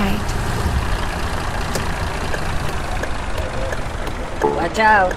Right. Watch out.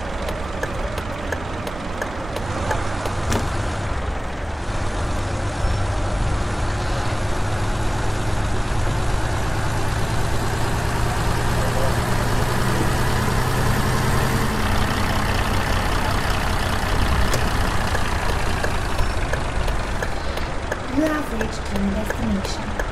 You have reached your destination.